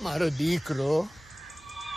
મારો દીકરો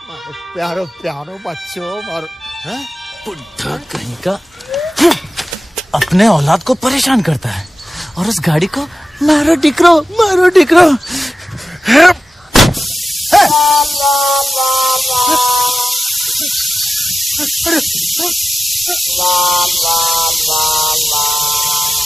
મારો પ્યારો પ્યારો બચ્ચો મારો हैं? बुढ़ा कहीं का अपने औलाद को परेशान करता है और उस गाड़ी को मारो डिकरो मारो डिकरो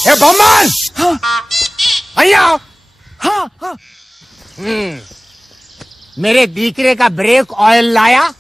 એ ભમન અહીંયા आओ हाँ हाँ मेरे दीकरे का ब्रेक ऑयल लाया।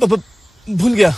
ब- भूल गया।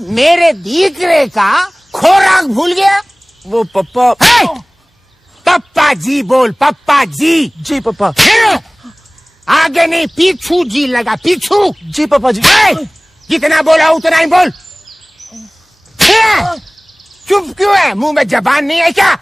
मेरे दीकरे का खोराक भूल गया। वो पप्पा है? पप्पा जी बोल पप्पा जी। जी पप्पा। फिर आगे नहीं पीछू जी लगा पीछू। जी पापा जी। है? जितना बोला उतना ही बोल? चुप क्यों है? मुँह में जबान नहीं है क्या?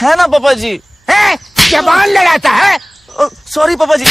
है ना पापा जी। है जबान लड़ाता है। सॉरी पापा जी?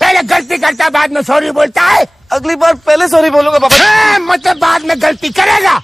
पहले गलती करता बाद में सॉरी बोलता है। अगली बार पहले सॉरी बोलूँगा पापा जी मतलब बाद में गलती करेगा।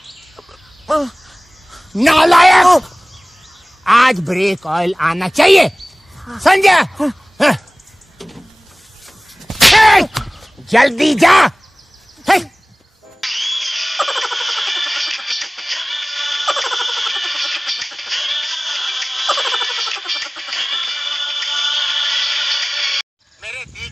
नालायक आज ब्रेक ऑयल आना चाहिए। समझा हाँ। जल्दी जा।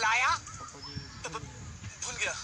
लाया भूल गया।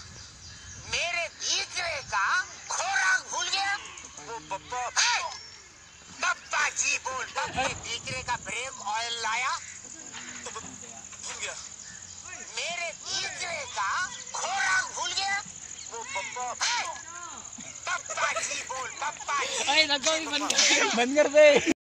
मेरे दीकरे का खोराक भूल गया। वो पप्पा। पप्पा जी बोल मेरे दीकरे का ब्रेक ऑयल लाया भूल गया। मेरे दीकरे का खोराक भूल गया। वो पप्पा। पप्पा जी बोल पप्पा जी। अरे लगो भी बंद कर बंद कर दे।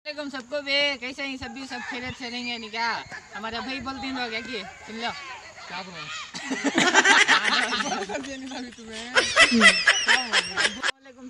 वालेकुम सबको बे कैसे हैं? सभी सब खेलत चलेंगे नहीं क्या? हमारा भाई बोलते हैं लोग क्या सुन लो।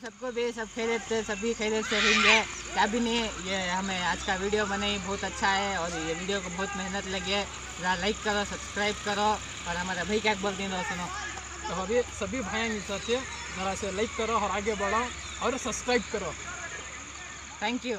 सबको बे सब खेलत से सभी खेलत से रहेंगे क्या भी नहीं ये हमें आज का वीडियो बनाई बहुत अच्छा है और ये वीडियो को बहुत मेहनत लगी है जरा लाइक करो सब्सक्राइब करो और हमारा भाई क्या बोलते हैं सुनो तो अभी सभी के साथ जरा से लाइक करो और आगे बढ़ो और सब्सक्राइब करो थैंक यू